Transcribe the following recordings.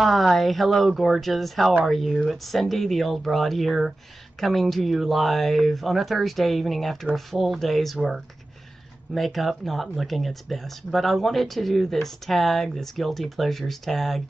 Hi, hello, gorgeous. How are you? It's Cindy, the old broad here, coming to you live on a Thursday evening after a full day's work. Makeup not looking its best, but I wanted to do this tag, this guilty pleasures tag.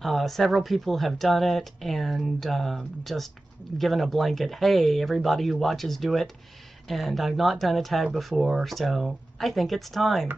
Uh, several people have done it and uh, just given a blanket, hey, everybody who watches do it. And I've not done a tag before, so I think it's time.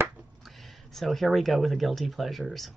So here we go with the guilty pleasures.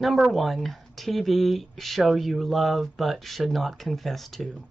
Number one, TV show you love but should not confess to.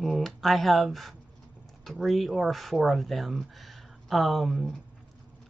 Mm, I have three or four of them. Um,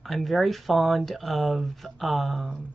I'm very fond of um,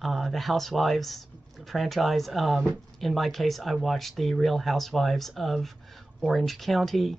uh, the Housewives franchise. Um, in my case, I watched the Real Housewives of Orange County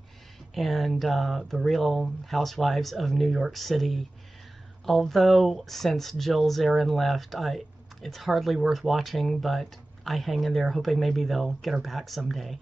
and uh, the Real Housewives of New York City. Although since Jill Zarin left, I it's hardly worth watching, but I hang in there hoping maybe they'll get her back someday.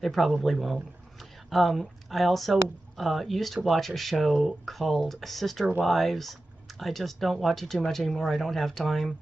They probably won't. Um, I also uh, used to watch a show called Sister Wives. I just don't watch it too much anymore. I don't have time.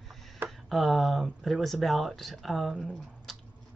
Uh, but it was about um,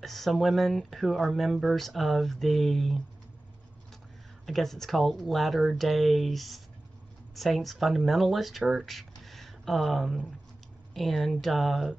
some women who are members of the, I guess it's called Latter day Saints Fundamentalist Church. Um, and uh,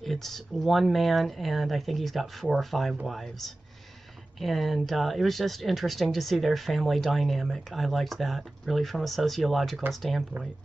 it's one man, and I think he's got four or five wives. And uh, it was just interesting to see their family dynamic. I liked that, really, from a sociological standpoint.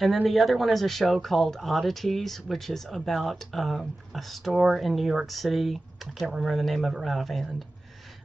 And then the other one is a show called Oddities, which is about um, a store in New York City. I can't remember the name of it right offhand.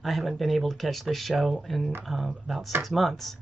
I haven't been able to catch this show in uh, about six months.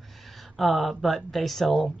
Uh, but they sell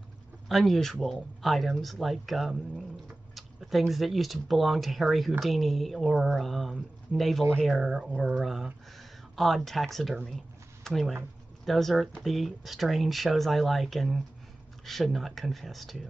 unusual items like um, things that used to belong to Harry Houdini or um, navel hair or uh, odd taxidermy. Anyway, those are the strange shows I like and should not confess to.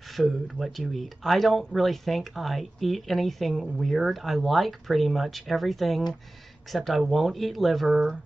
Food, what do you eat? I don't really think I eat anything weird. I like pretty much everything except I won't eat liver.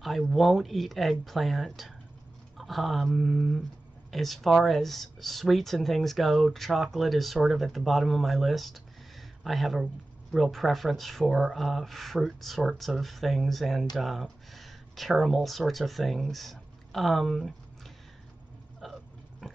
I won't eat eggplant. Um, as far as sweets and things go, chocolate is sort of at the bottom of my list. I have a real preference for uh, fruit sorts of things and uh, caramel sorts of things. Um,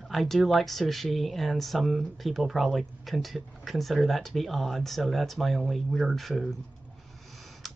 I do like sushi, and some people probably con consider that to be odd, so that's my only weird food.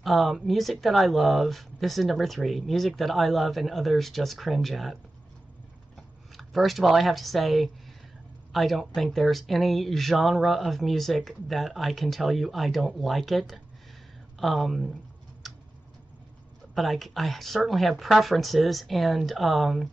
Um, music that I love, this is number three, music that I love and others just cringe at. First of all, I have to say, I don't think there's any genre of music that I can tell you I don't like it. Um, but I, I certainly have preferences, and um,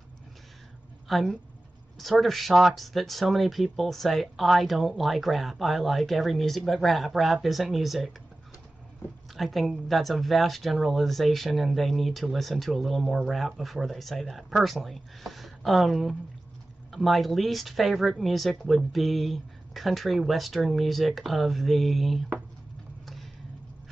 I'm sort of shocked that so many people say, I don't like rap. I like every music but rap. Rap isn't music. I think that's a vast generalization, and they need to listen to a little more rap before they say that, personally. Um, my least favorite music would be country western music of the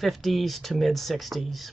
50s to mid 60s.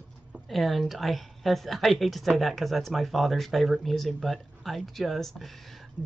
And I, I hate to say that because that's my father's favorite music, but I just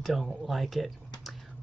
don't like it.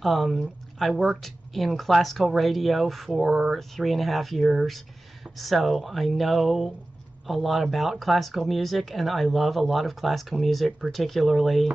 Um, I worked in classical radio for three and a half years, so I know a lot about classical music, and I love a lot of classical music, particularly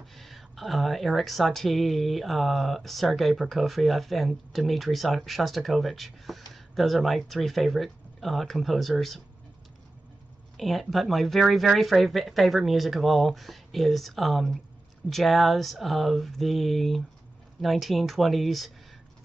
uh, Erik Satie, uh, Sergei Prokofiev, and Dmitri Shostakovich. Those are my three favorite uh, composers. And, but my very, very favorite, favorite music of all is um, jazz of the 1920s,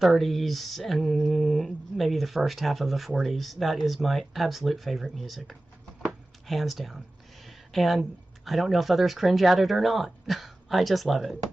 30s, and maybe the first half of the 40s. That is my absolute favorite music, hands down. And I don't know if others cringe at it or not. I just love it.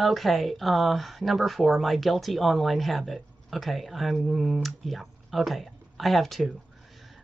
Okay, uh, number four, my guilty online habit. Okay, I'm, yeah, okay, I have two.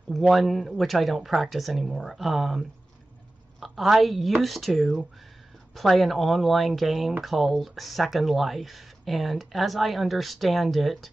One, which I don't practice anymore. Um, I used to play an online game called Second Life, and as I understand it,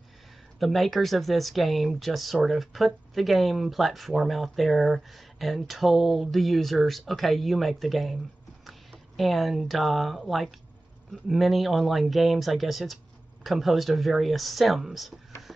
the makers of this game just sort of put the game platform out there and told the users, okay, you make the game and uh, like many online games, I guess it's composed of various sims.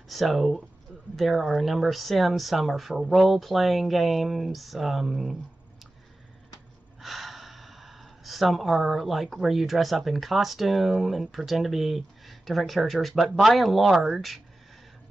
So there are a number of sims. Some are for role playing games. Um, some are like where you dress up in costume and pretend to be different characters. But by and large,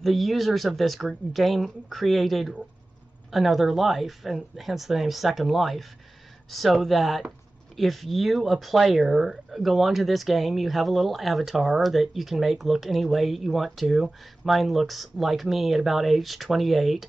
the users of this game created another life, and hence the name Second Life, so that if you, a player, go onto this game, you have a little avatar that you can make look any way you want to. Mine looks like me at about age 28,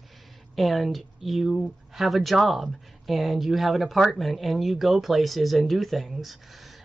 and you have a job, and you have an apartment, and you go places and do things.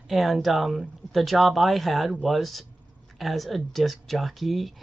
And um, the job I had was as a disc jockey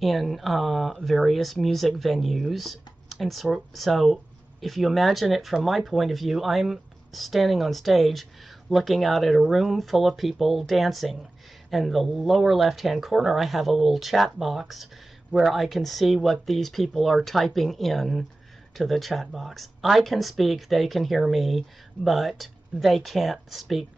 in uh, various music venues. And so, so if you imagine it from my point of view, I'm standing on stage looking out at a room full of people dancing. And the lower left hand corner, I have a little chat box where I can see what these people are typing in to the chat box. I can speak, they can hear me, but they can't speak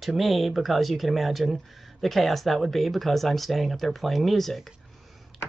to me because you can imagine the chaos that would be because I'm standing up there playing music.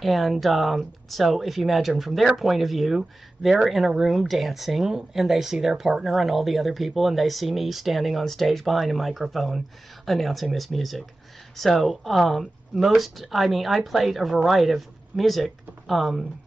And um, so, if you imagine from their point of view, they're in a room dancing and they see their partner and all the other people, and they see me standing on stage behind a microphone announcing this music. So, um, most, I mean, I played a variety of music. Um,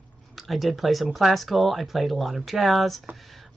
I did play some classical, I played a lot of jazz,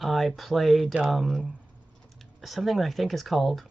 I played um, something that I think is called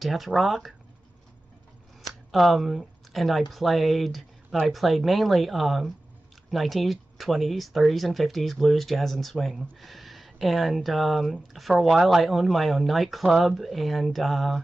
death rock. Um, and I played I played mainly um, 1920s, 30s, and 50s blues, jazz, and swing. And um, for a while, I owned my own nightclub. And uh,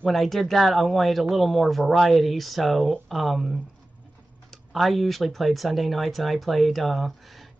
when I did that, I wanted a little more variety. So um, I usually played Sunday nights, and I played uh,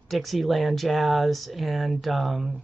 Dixieland jazz and um,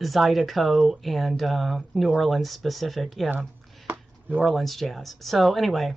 Zydeco and uh, New Orleans specific. Yeah, New Orleans jazz. So anyway,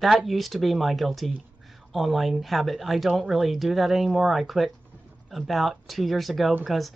that used to be my guilty online habit. I don't really do that anymore. I quit about two years ago because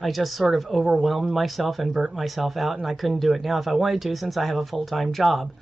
I just sort of overwhelmed myself and burnt myself out, and I couldn't do it now if I wanted to since I have a full time job.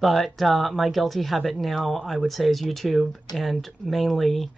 But uh, my guilty habit now, I would say, is YouTube and mainly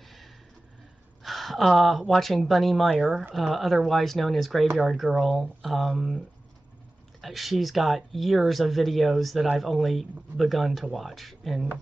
uh, watching Bunny Meyer, uh, otherwise known as Graveyard Girl. Um, she's got years of videos that I've only begun to watch, and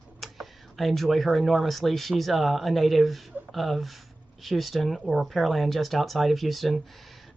I enjoy her enormously. She's uh, a native of Houston or Pearland, just outside of Houston,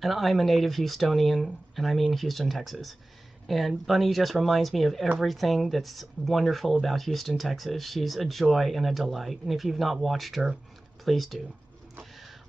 and I'm a native Houstonian, and I mean Houston, Texas. And Bunny just reminds me of everything that's wonderful about Houston, Texas. She's a joy and a delight, and if you've not watched her, please do.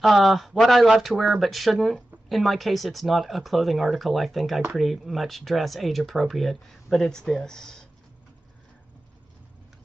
Uh, what I love to wear but shouldn't in my case, it's not a clothing article. I think I pretty much dress age appropriate, but it's this.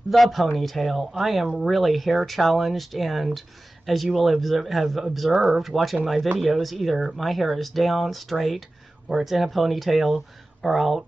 The ponytail. I am really hair challenged, and as you will have observed watching my videos, either my hair is down straight, or it's in a ponytail, or I'll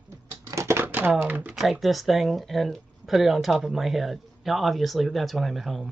um, take this thing and put it on top of my head. Now, obviously, that's when I'm at home.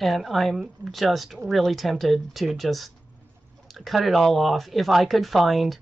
And I'm just really tempted to just cut it all off if I could find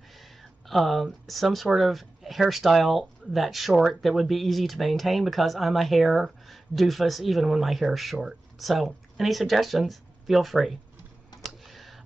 um, some sort of hairstyle that short that would be easy to maintain because I'm a hair doofus even when my hair is short. So, any suggestions? Feel free.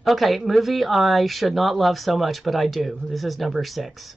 Okay, movie I should not love so much, but I do. This is number six.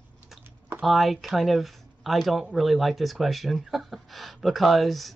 I kind of, I don't really like this question because,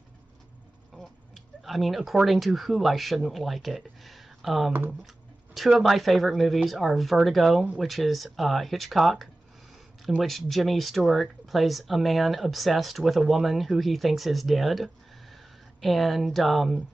I mean, according to who I shouldn't like it. Um, two of my favorite movies are Vertigo, which is uh, Hitchcock, in which Jimmy Stewart plays a man obsessed with a woman who he thinks is dead. And um,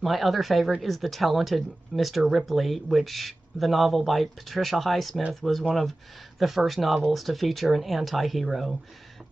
my other favorite is The Talented Mr. Ripley, which the novel by Patricia Highsmith was one of the first novels to feature an anti hero.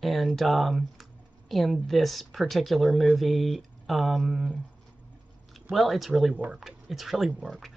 And um, in this particular movie, um, well, it's really worked. It's really worked.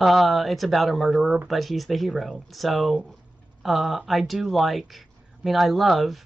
Uh, it's about a murderer, but he's the hero. So uh, I do like, I mean, I love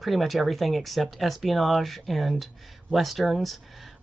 pretty much everything except espionage and westerns,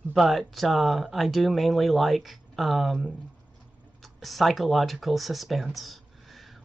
but uh, I do mainly like um, psychological suspense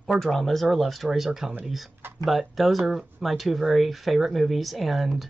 or dramas or love stories or comedies. But those are my two very favorite movies, and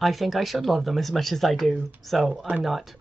I think I should love them as much as I do. So I'm not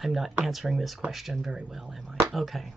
I'm not answering this question very well, am I? Okay.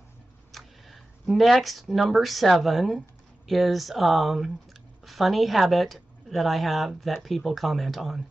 Next, number seven is um, funny habit that I have that people comment on.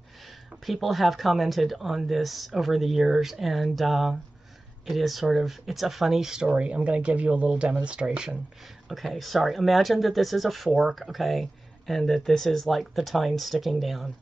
People have commented on this over the years, and uh, it is sort of it's a funny story. I'm going to give you a little demonstration. Okay, sorry. Imagine that this is a fork, okay, and that this is like the tine sticking down.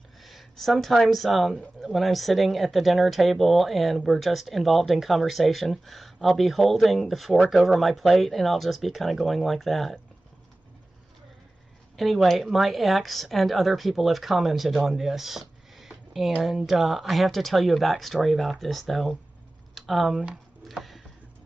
Sometimes um, when I'm sitting at the dinner table and we're just involved in conversation, I'll be holding the fork over my plate and I'll just be kind of going like that. Anyway, my ex and other people have commented on this. And uh, I have to tell you a backstory about this, though. Um,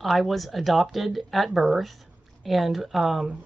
I was adopted at birth, and um,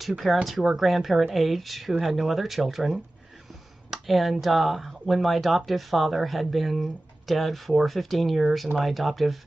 two parents who were grandparent age who had no other children. And uh, when my adoptive father had been dead for 15 years and my adoptive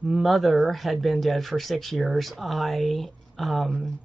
mother had been dead for six years, I um,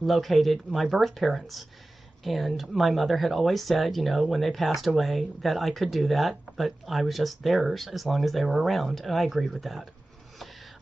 located my birth parents. And my mother had always said, you know, when they passed away, that I could do that, but I was just theirs as long as they were around. And I agreed with that.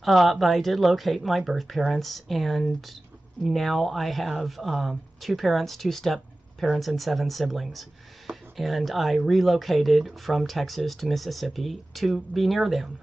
Uh, but I did locate my birth parents, and now I have um, two parents, two step parents, and seven siblings. And I relocated from Texas to Mississippi to be near them.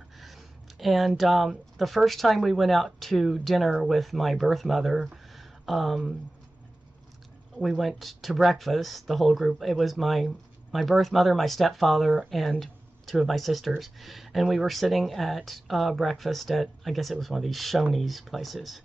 And um, the first time we went out to dinner with my birth mother, um, we went to breakfast, the whole group. It was my my birth mother, my stepfather, and two of my sisters. And we were sitting at uh, breakfast at, I guess it was one of these Shoney's places.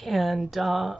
And uh,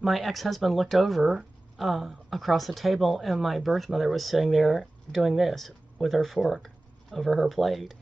my ex husband looked over uh, across the table, and my birth mother was sitting there doing this with her fork over her plate.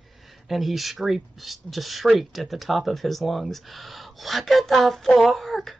And he shrieked, just shrieked at the top of his lungs, Look at the fork!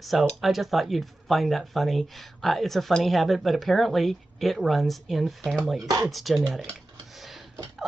So I just thought you'd find that funny. Uh, it's a funny habit, but apparently it runs in families. It's genetic.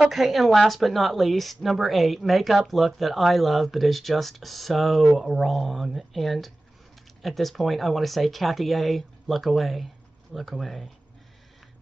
Okay, and last but not least, number eight, makeup look that I love but is just so wrong. And at this point, I want to say, Kathy A., look away. Look away.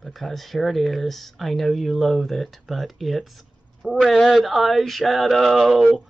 Because here it is. I know you loathe it, but it's red eyeshadow.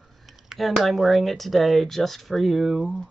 And I'm wearing it today just for you.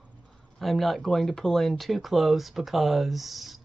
I'm not going to pull in too close because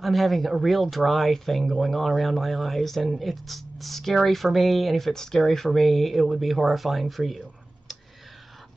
I'm having a real dry thing going on around my eyes and it's scary for me and if it's scary for me it would be horrifying for you.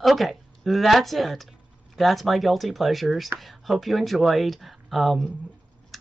Okay, that's it. That's my guilty pleasures. Hope you enjoyed. Um,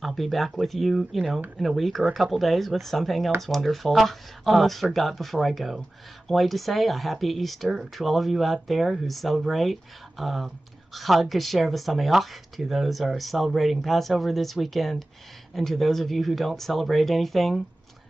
I'll be back with you, you know, in a week or a couple days with something else wonderful. Oh, almost forgot before I go. I wanted to say a happy Easter to all of you out there who celebrate. Uh, Chag Kasher V'Sameach to those who are celebrating Passover this weekend, and to those of you who don't celebrate anything,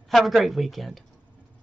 have a great weekend.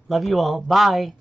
Love you all. Bye.